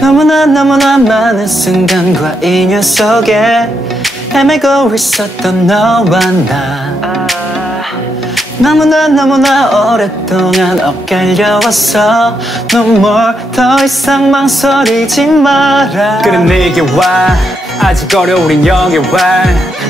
너무나 너무나 많은 순간과 인연 속에 헤매고 있었던 너와 나. 너무나 너무나 오랫동안 엇갈려왔어. 눈물 더 이상 망설이지 마라. 그래 내게 와 아직 어려 우린 여기 와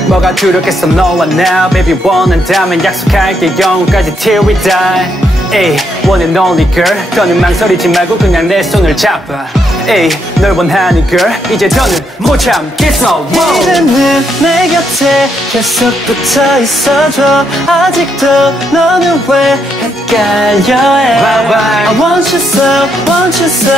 뭐가 두렵겠어 너와 나 baby 원한다면 약속할게 영원까지 till we die. 에이 one and only girl. 더는 망설이지 말고 그냥 내 손을 잡아 에이 널 원하는 girl. 이제 더는 못 참겠어. 이제는 내 곁에 계속 붙어 있어줘. 아직도 너는 왜 헷갈려해? Bye bye. I want you so, want you so.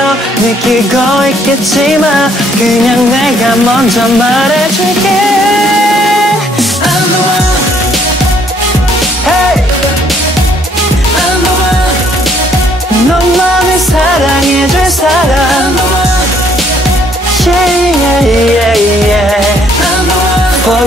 느끼고 있겠지만 그냥 내가 먼저 말해줄게. I'm the one. Hey. I'm the one. 너만을 사랑해줄 사람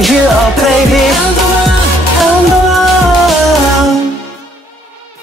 you, oh baby.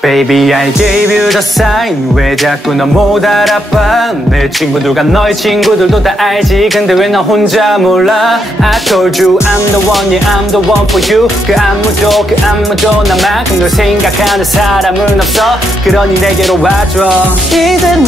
Baby I gave you the sign. 왜 자꾸 넌 못 알아봐? 내 친구들과 너의 친구들도 다 알지. 근데 왜 나 혼자 몰라? I told you I'm the one yeah I'm the one for you. 그 아무도 그 아무도 나만큼 널 생각하는 사람은 없어. 그러니 내게로 와줘. 이제는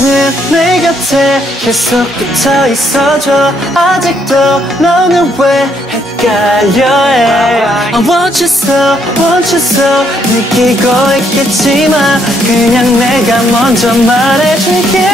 내 곁에 계속 붙어 있어줘. 아직도 너는 왜 헷갈려해? I want you so, want you so. 느끼고 있겠지 만 그냥 내가 먼저 말해줄게.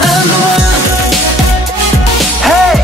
I'm the one. Hey.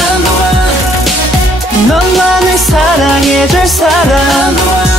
I'm the one. 너만을 사랑해줄 사람. I'm the one.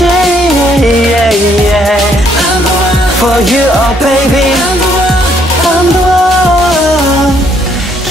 Yeah, yeah, yeah. I'm the one. For you, oh baby. I'm the one. I'm the one.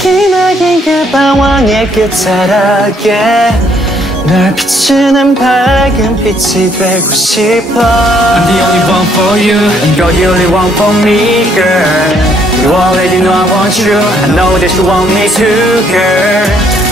기나긴 그 방황의 끝자락에 널 비추는 밝은 빛이 되고 싶어. I'm the only one for you and you're the only one for me girl You already know I want you I know that you want me too girl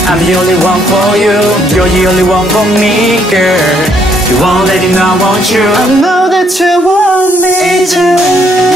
I'm the only one for you You're the only one for me girl You already know I want you I know that you want me to.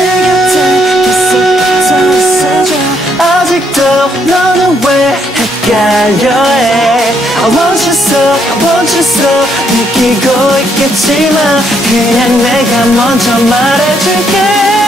So. 느끼고 있겠지만 그냥 내가 먼저 말해줄게.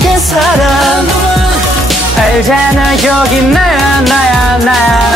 그 사람. 알잖아 여기 나야 나야 나야.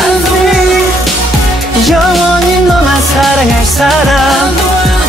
영원히 너만 사랑할 사람.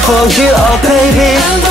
For you, oh baby.